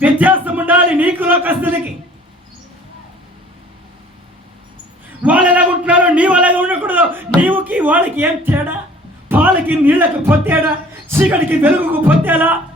వ్యత్యాసం ఉండాలి నీకు లోకస్తునికి. వాళ్ళు ఎలా ఉంటున్నారో నీవు అలాగే ఉండకూడదు. నీవుకి వాళ్ళకి ఏం తేడా? పాలకి నీళ్ళకి పొత్తేడా? చీకటికి వెలుగుకు పొత్తేలా?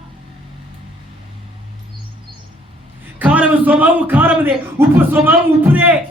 కారం స్వభావం కారమదే ఉప్పు స్వభావం ఉప్పుదే.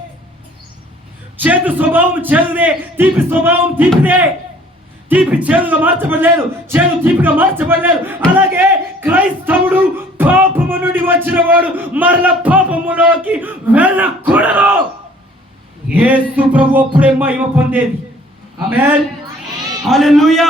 చేదు స్వభావం చేదుదే తీపి స్వభావం తీపిదే. తీపి చేదుగా మార్చబడలేదు చేదు తీపిగా మార్చబడలేదు. అలాగే క్రైస్తవుడు పాపము నుండి వచ్చిన వాడు మరల పాపములోకి వెళ్ళకూడదు. యేసు ప్రభు అప్పుడే మహిమ పొందేది. ఆమేన్. హల్లెలూయా.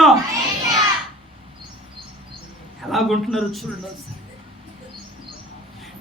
ఎలాగుంటున్నారు చూడండి.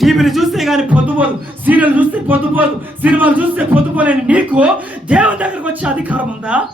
టీవీని చూస్తే కానీ పొద్దుపోదు సీరియల్ చూస్తే పొద్దుపోదు సినిమాలు చూస్తే పొద్దుపోలేని నీకు దేవుని దగ్గరకు వచ్చే అధికారం ఉందా?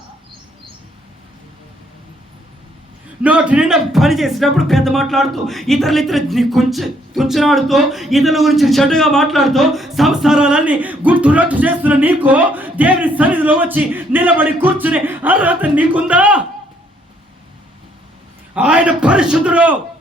నోటి నిండా పని చేసేటప్పుడు పెద్ద మాట్లాడుతూ ఇతరులు ఇతర కొంచెం తుంచినాడుతూ ఇతరుల గురించి చెడుగా మాట్లాడుతూ సంసారాలన్నీ గుర్తు చేస్తున్న నీకు దేవుని సన్నిధిలో వచ్చి నిలబడి కూర్చుని అర్హత నీకుందా? ఆయన పరిశుద్ధుడు.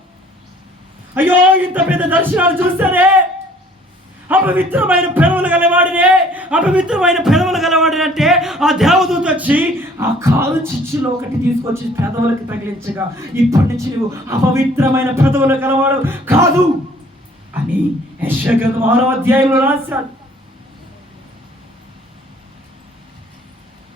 అయ్యో ఇంత పెద్ద దర్శనాలు చూస్తేనే అపవిత్రమైన పెదవులు గలవాడినే. అపవిత్రమైన పెదవులు గలవాడినంటే ఆ దేవదూత వచ్చి ఆ కాలు చిచ్చులో ఒకటి తీసుకొచ్చి పెదవులకు తగిలించగా ఇప్పటి నుంచి నువ్వు అపవిత్రమైన పెదవులు గలవాడు కాదు అని యశగ్రంథం ఆరో అధ్యాయంలో రాశాడు.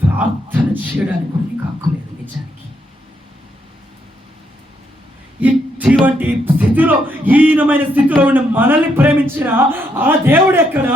ప్రార్థన చేయడానికి కొన్ని నీకు ఇటువంటి స్థితిలో హీనమైన స్థితిలో ఉన్న మనల్ని ప్రేమించిన ఆ దేవుడు ఎక్కడ?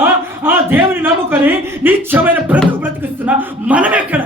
ఆ దేవుని నమ్ముకొని నిత్యమైన బ్రతుకు బ్రతికిస్తున్న మనం ఎక్కడ?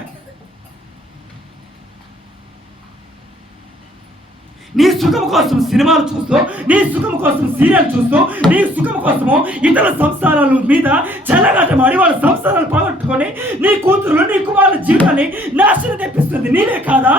నీ సుఖం కోసం సినిమాలు చూస్తూ నీ సుఖం కోసం సీరియల్ చూస్తూ నీ సుఖం కోసము ఇతర సంసారాల మీద చెల్లగాటమాడి వాళ్ళ సంసారాలు పోగొట్టుకొని నీ కూతురు నీ కుమారుల జీవితాన్ని నాశనం తెప్పిస్తుంది. నీవే కాదా?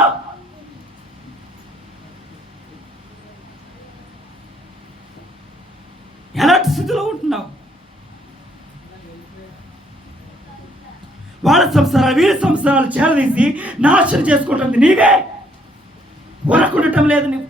పరిస్థితిలో స్థితిలో ఉంటున్నావు వాళ్ళ సంసారాలు వీళ్ళ సంసారాలు చేరదీసి నాశనం చేసుకుంటుంది నీవే. వరకుండటం లేదు నువ్వు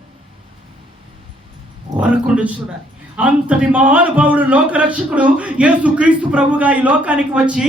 వరకుండు చూడాలి. అంతటి మహానుభావుడు లోకరక్షకుడు యేసు క్రీస్తు ప్రభుగా ఈ లోకానికి వచ్చి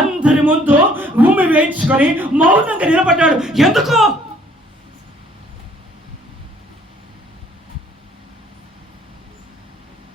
అందరి ముందు భూమి వేయించుకొని మౌనంగా నిలబడ్డాడు. ఎందుకో?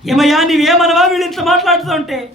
ఏమయ్యా నీవేమనవా వీళ్ళు ఇంత మాట్లాడుతూ ఉంటే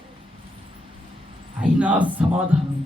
అయినా సమాధానం.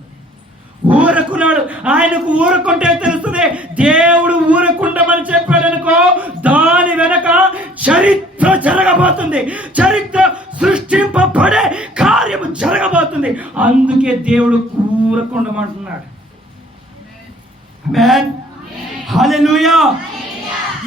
ఊరకున్నాడు. ఆయనకు ఊరుకుంటే తెలుస్తుంది దేవుడు ఊరకుండమని చెప్పాడనుకో దాని వెనక చరిత్ర జరగబోతుంది. చరిత్ర సృష్టింపబడే కార్యము జరగబోతుంది. అందుకే దేవుడు ఊరకుండమంటున్నాడు. ఆమేన్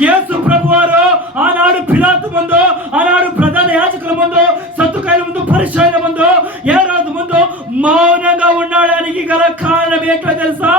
యేసు ప్రభు ప్రభువారు ఆనాడు పిలాతు ముందు ఆనాడు ప్రధాన యాజకుల ముందు సత్తుకాయల ముందు పరిశోధన ముందు ఏ రోజు ముందు మౌనంగా ఉండడానికి గల కారణం ఏంటో తెలుసా?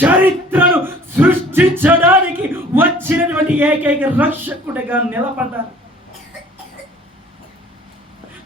చరిత్రను సృష్టించడానికి వచ్చినటువంటి ఏకైక రక్షకుడిగా నిలబడ్డారు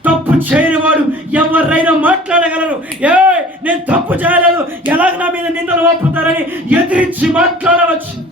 తప్పు చేయని వాడు ఎవరైనా మాట్లాడగలరు. ఏ నేను తప్పు చేయలేదు. ఎలాగ నా మీద నిందలు ఒప్పుతారని ఎదిరించి మాట్లాడవచ్చు.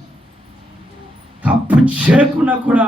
తప్పు చేయకుండా కూడా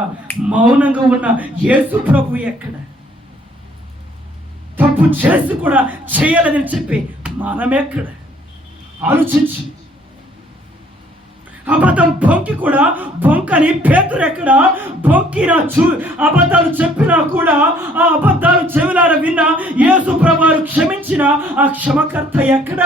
మౌనంగా ఉన్న యేసు ప్రభు ఎక్కడ? తప్పు చేసి కూడా చేయాలని చెప్పి మనం ఎక్కడ? ఆలోచించి. అబద్ధం బొంకి కూడా బొంకని పేతురు ఎక్కడ? బొంకినా చూ అబద్ధాలు చెప్పినా కూడా ఆ అబద్ధాలు చెవిలార విన్నా యేసు ప్రభువారు క్షమించిన ఆ క్షమకర్త ఎక్కడ?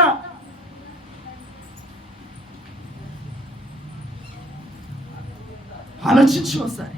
ఆలోచించు ఒకసారి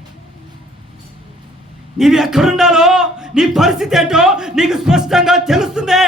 నీవు ఎక్కడుండాలో నీ పరిస్థితి ఏంటో నీకు స్పష్టంగా తెలుస్తుంది.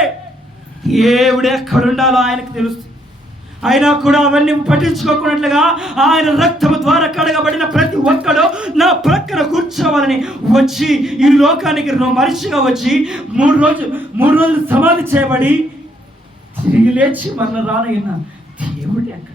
దేవుడు ఎక్కడుండాలో ఆయనకు తెలుస్తుంది. అయినా కూడా అవన్నీ పట్టించుకోకున్నట్లుగా ఆయన రక్తము ద్వారా కడగబడిన ప్రతి ఒక్కడు నా ప్రక్కన కూర్చోవాలని వచ్చి ఈ లోకానికి మనిషిగా వచ్చి మూడు రోజులు మూడు రోజులు సమాధి చేయబడి తిరిగి లేచి మరల రానయ్యిన దేవుడు ఎక్కడ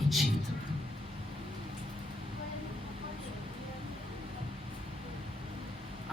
ఈ జీవితం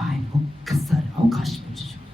ఆయన ఒక్కసారి అవకాశం ఇచ్చి చూడు.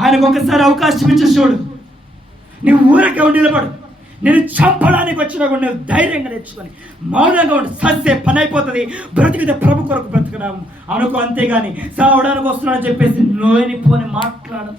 ఆయనకు ఒక్కసారి అవకాశం ఇచ్చి చూడు. నువ్వు ఊరకే నిలబడు. నేను చంపడానికి వచ్చినా కూడా నువ్వు ధైర్యంగా నేర్చుకొని మౌనంగా ఉండి సస్తే పని అయిపోతుంది. బ్రతికితే ప్రభు కొరకు బ్రతకడాము అనుకో అంతేగాని సావడానికి వస్తున్నాడని చెప్పేసి నోయని పోని మాట్లాడు.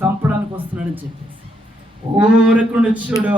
చంపడానికి వస్తున్నాడని చెప్పేసి. ఊరకుండా చూడు.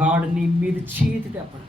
వాడు నీ మీద చేతి తెప్పడు.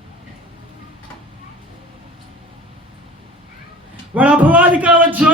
వాడు అపవాది కావచ్చు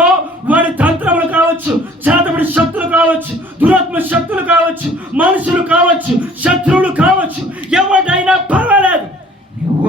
వాడి తంత్రములు కావచ్చు చేతబడి శక్తులు కావచ్చు దురాత్మ శక్తులు కావచ్చు మనుషులు కావచ్చు శత్రువులు కావచ్చు ఎవడైనా పర్వాలేదు.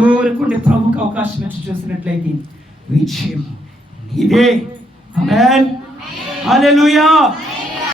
ఊరుకుండి ప్రముఖ అవకాశం ఇచ్చి చూసినట్లయితే విజయం ఇదే